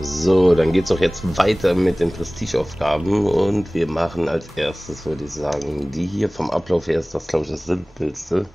So, dann geht es auch jetzt weiter mit den Prestigeaufgaben und wir machen als erstes, würde ich sagen, die hier vom Ablauf her ist das, glaube ich, das simpelste.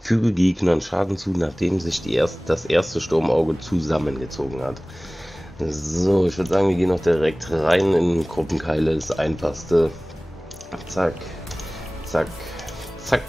Füge Gegnern Schaden zu, nachdem sich die erst, das erste Sturmauge zusammengezogen hat. So, ich würde sagen, wir gehen noch direkt rein in Gruppenkeile, das einfachste. Zack, zack, zack.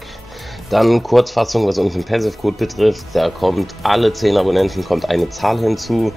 Dann Kurzfassung, was unseren Passive-Code betrifft. Da kommt alle 10 Abonnenten kommt eine Zahl hinzu.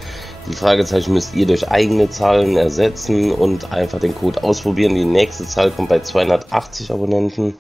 Die Fragezeichen müsst ihr durch eigene Zahlen ersetzen und einfach den Code ausprobieren. Die nächste Zahl kommt bei 280 Abonnenten.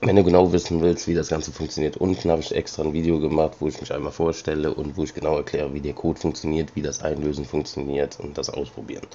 Wenn du genau wissen willst, wie das Ganze funktioniert, unten habe ich extra ein Video gemacht, wo ich mich einmal vorstelle und wo ich genau erkläre, wie der Code funktioniert, wie das Einlösen funktioniert und das ausprobieren.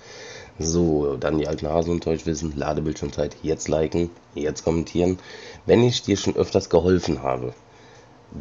So, dann die alten Hasen unter euch wissen, Ladebildschirmzeit, jetzt liken, jetzt kommentieren. Wenn ich dir schon öfters geholfen habe,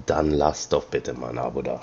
dann lass doch bitte mal ein Abo da.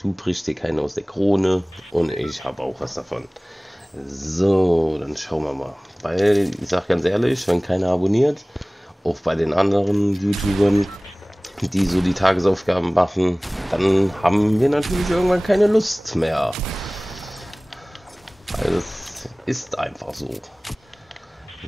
Du brichst dir keine aus der Krone und ich habe auch was davon. So, dann schauen wir mal. Weil, ich sag ganz ehrlich, wenn keiner abonniert, auch bei den anderen YouTubern, die so die Tagesaufgaben machen, dann haben wir natürlich irgendwann keine Lust mehr. Weil es ist einfach so.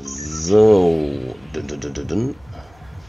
So. Dun, dun, dun,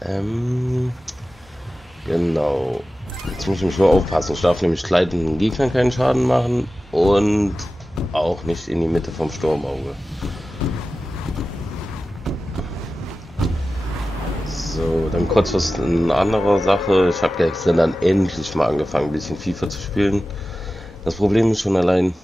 ähm, genau. Jetzt muss ich mich nur aufpassen. Ich darf nämlich kleinen Gegnern keinen Schaden machen und auch nicht in die Mitte vom Sturmauge. So, dann kurz was eine andere Sache. Ich habe gestern dann endlich mal angefangen, ein bisschen FIFA zu spielen. Das Problem ist schon allein,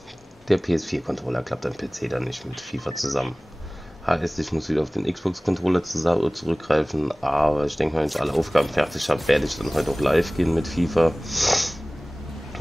der PS4-Controller klappt am PC dann nicht mit FIFA zusammen. Heißt, ich muss wieder auf den Xbox-Controller zurückgreifen, aber ich denke, wenn ich alle Aufgaben fertig habe, werde ich dann heute auch live gehen mit FIFA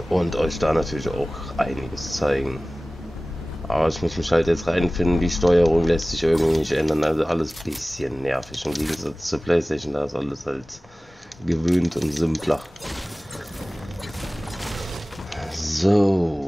und euch da natürlich auch einiges zeigen. Aber ich muss mich halt jetzt reinfinden, die Steuerung lässt sich irgendwie nicht ändern. Also alles bisschen nervig. Im Gegensatz zur Playstation, da ist alles halt gewöhnt und simpler. So.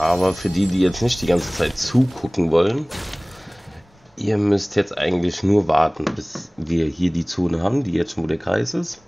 Aber für die, die jetzt nicht die ganze Zeit zugucken wollen, ihr müsst jetzt eigentlich nur warten, bis wir hier die Zone haben, die jetzt schon wo der Kreis ist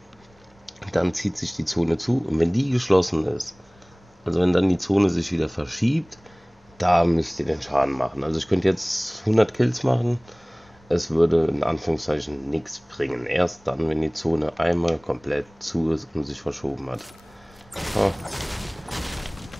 dann zieht sich die Zone zu und wenn die geschlossen ist, also wenn dann die Zone sich wieder verschiebt, da müsst ihr den Schaden machen. Also ich könnte jetzt 100 Kills machen, es würde in Anführungszeichen nichts bringen. Erst dann, wenn die Zone einmal komplett zu ist und sich verschoben hat. Oh.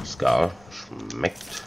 Scar schmeckt.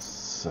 So.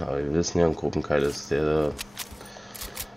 Aber wir wissen ja, im Gruppenkeil ist der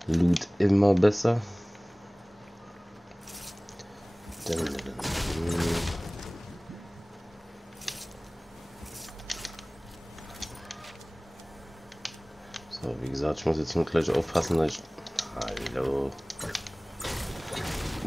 Loot immer besser. So, wie gesagt, ich muss jetzt nur gleich aufpassen, dass ich... Hallo.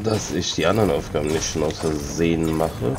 Dass ich die anderen Aufgaben nicht schon aus Versehen mache.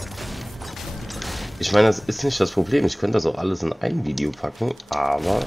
Ich meine, das ist nicht das Problem. Ich könnte das auch alles in ein Video packen, aber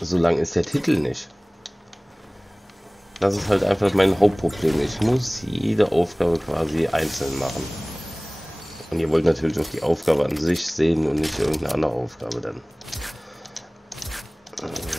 so lang ist der Titel nicht. Das ist halt einfach mein Hauptproblem. Ich muss jede Aufgabe quasi einzeln machen. Und ihr wollt natürlich auch die Aufgabe an sich sehen und nicht irgendeine andere Aufgabe dann.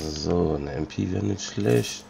So, eine MP wäre nicht schlecht.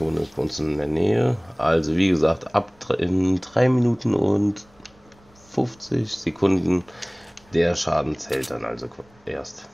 Zone ist bei uns in der Nähe. Also wie gesagt, ab in 3 Minuten und 50 Sekunden der Schaden zählt dann also erst.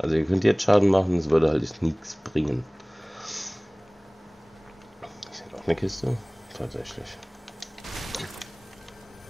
Also ihr könnt jetzt Schaden machen, es würde halt nichts bringen. Ist hier noch eine Kiste? Tatsächlich.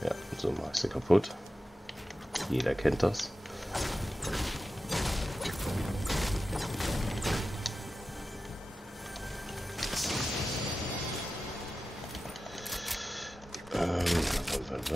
Ja, so ich sie kaputt. Jeder kennt das.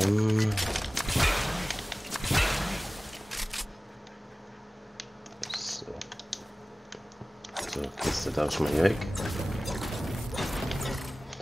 Ähm, da schon mal hier weg.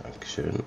Dankeschön.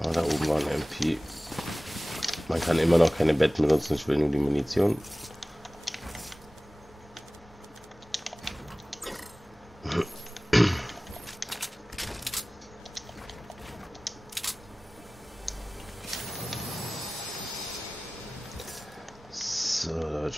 Ah, da oben war ein MP. Man kann immer noch keine Betten benutzen, ich will nur die Munition.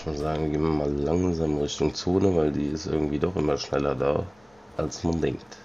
ich mal sagen, gehen wir mal langsam Richtung Zone, weil die ist irgendwie doch immer schneller da, als man denkt.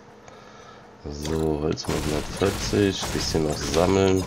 So, Holz mal 140, bisschen noch sammeln.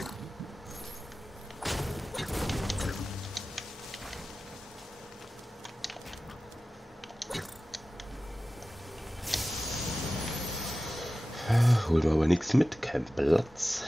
Holen wir aber nichts mit, kein Platz.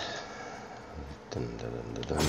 Dann, dann, dann,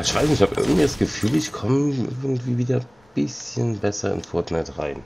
ich weiß nicht, ich habe irgendwie das Gefühl, ich komme irgendwie wieder ein bisschen besser in Fortnite rein.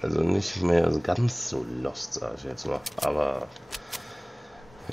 Also nicht mehr ganz so lost, sage ich jetzt mal. Aber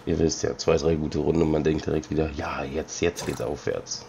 ihr wisst ja, zwei, drei gute Runden und man denkt direkt wieder, ja, jetzt, jetzt geht's aufwärts.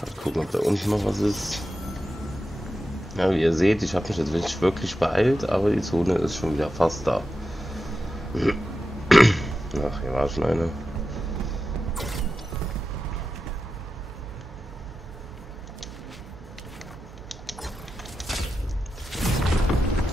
Mal gucken, ob da unten noch was ist. Ja, wie ihr seht, ich habe mich jetzt nicht wirklich beeilt, aber die Zone ist schon wieder fast da. Ach, hier war schon eine.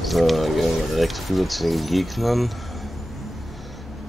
So, dann gehen wir direkt rüber zu den Gegnern.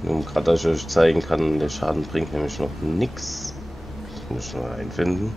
Nur um gerade, dass ich euch zeigen kann, der Schaden bringt nämlich noch nichts. Das muss ich noch einfinden.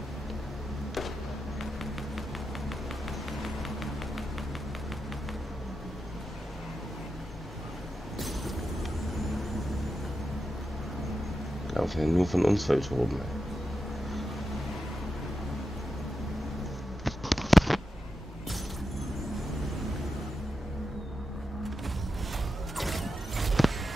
Laufen ja nur von uns welche rum.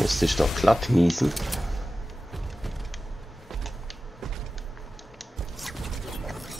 Musste ich doch glatt niesen.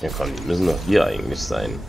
Ja komm, die müssen doch hier eigentlich sein.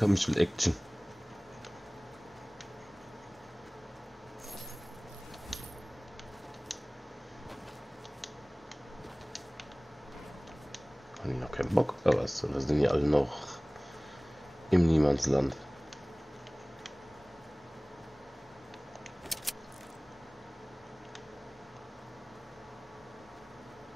Komm, ich will Action. Haben die noch keinen Bock oder was? Oder sind die alle noch im Niemandsland?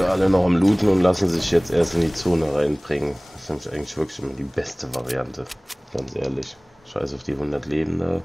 Oder alle noch am Looten und lassen sich jetzt erst in die Zone reinbringen. Das ist nämlich eigentlich wirklich immer die beste Variante. Ganz ehrlich. Scheiß auf die 100 Leben da.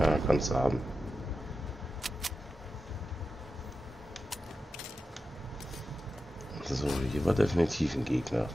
Ja, kannst du haben. So, hier war definitiv ein Gegner.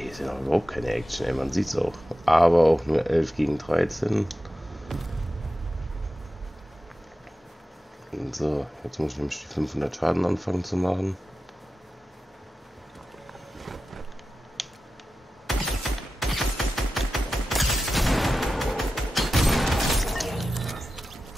Hier ist ja überhaupt keine Action, ey, man sieht es auch. Aber auch nur 11 gegen 13. So, jetzt muss ich nämlich die 500 Schaden anfangen zu machen.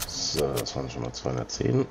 So, das waren schon mal 210.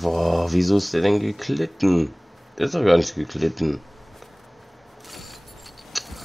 Boah, wieso ist der denn geklitten? Der ist doch gar nicht geglitten.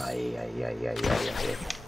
Eieieiei. der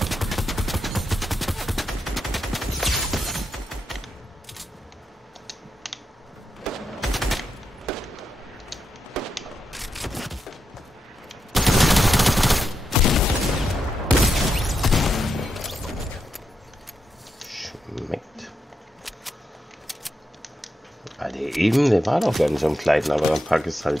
eben, der war doch gar nicht am Kleiden, aber dann packe ich es halt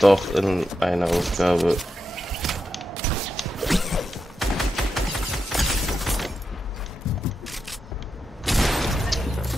doch in eine Aufgabe.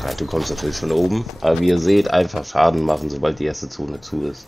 Ja, du kommst natürlich von oben, aber wie ihr seht, einfach Schaden machen, sobald die erste Zone zu ist.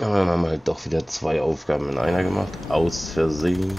Aber dann haben wir halt doch wieder zwei Aufgaben in einer gemacht, aus Versehen.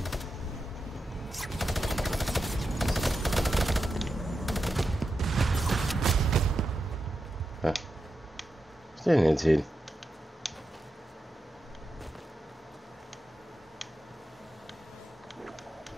denn jetzt hin?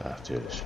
Natürlich.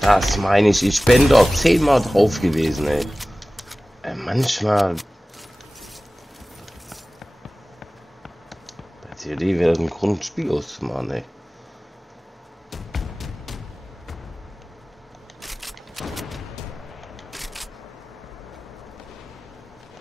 Das meine ich, ich bin doch zehnmal drauf gewesen, ey. Äh, manchmal die Idee wäre, ein Grundspiel auszumachen, ey.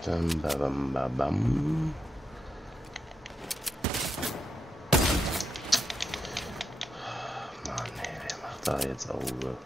Bam, bam, bam, bam. Mann, ey, wer macht da jetzt Auge?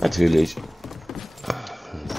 Natürlich.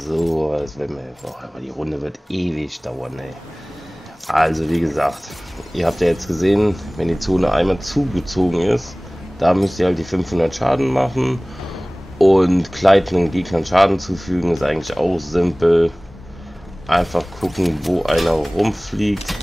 So, das werden wir. Boah, aber die Runde wird ewig dauern, ey. Also, wie gesagt, ihr habt ja jetzt gesehen, wenn die Zone einmal zugezogen ist, da müsst ihr halt die 500 Schaden machen. Und kleidenden Gegnern Schaden zufügen ist eigentlich auch simpel. Einfach gucken, wo einer rumfliegt.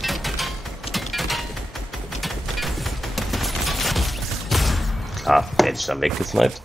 Klar, hätte ich da weggesniped.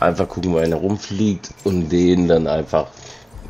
Einfach gucken, wo einer rumfliegt und den dann einfach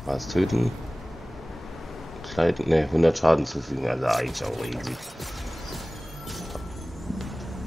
was töten. Kleid, ne, 100 Schaden zufügen, also eigentlich auch easy.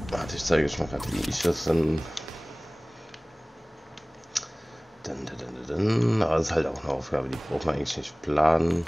Warte, ich zeige euch mal gerade, wie ich das dann. Dann, dann, dann, dann. Aber das ist halt auch eine Aufgabe, die braucht man eigentlich nicht planen.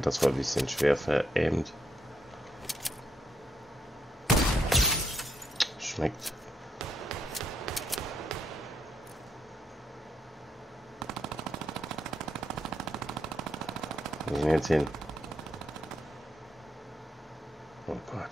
Das war ein bisschen schwer verämt. Schmeckt. Wo sind jetzt hin? Oh Gott.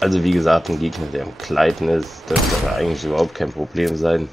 Also wie gesagt, ein Gegner, der am Kleiden ist, das soll eigentlich überhaupt kein Problem sein,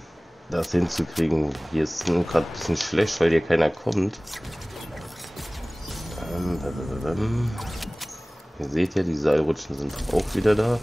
das hinzukriegen. Hier ist es nur gerade ein bisschen schlecht, weil hier keiner kommt. Ähm, Ihr seht ja, die Seilrutschen sind auch wieder da.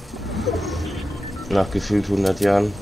Nach gefühlt 100 Jahren.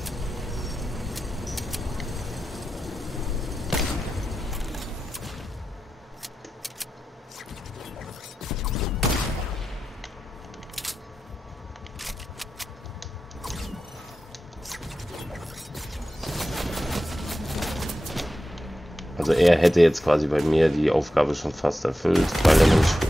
Also er hätte jetzt quasi bei mir die Aufgabe schon fast erfüllt, weil er nämlich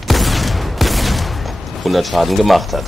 100 Schaden gemacht hat.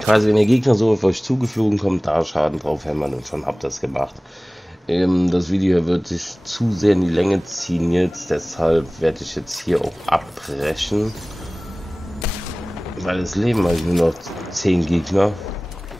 Quasi wenn der Gegner so auf euch zugeflogen kommt, da Schaden drauf hämmern und schon habt das gemacht. Ähm, das Video wird sich zu sehr in die Länge ziehen jetzt, deshalb werde ich jetzt hier auch abbrechen. Weil es leben halt nur noch 10 Gegner.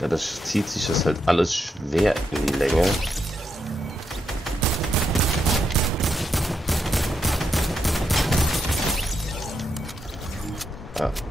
Ja, das zieht sich das halt alles schwer in die Länge.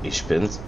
Ich bin's.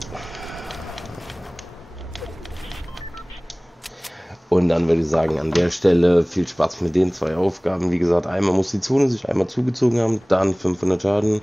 Und dann würde ich sagen, an der Stelle viel Spaß mit den zwei Aufgaben. Wie gesagt, einmal muss die Zone sich einmal zugezogen haben, dann 500 Schaden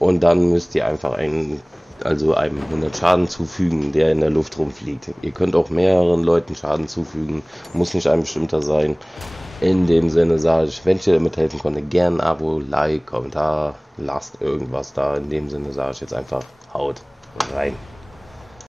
und dann müsst ihr einfach einen, also einem 100 Schaden zufügen, der in der Luft rumfliegt. Ihr könnt auch mehreren Leuten Schaden zufügen, muss nicht ein bestimmter sein. In dem Sinne sage ich, wenn ich dir damit helfen konnte, gern Abo, Like, Kommentar, lasst irgendwas da. In dem Sinne sage ich jetzt einfach, haut rein.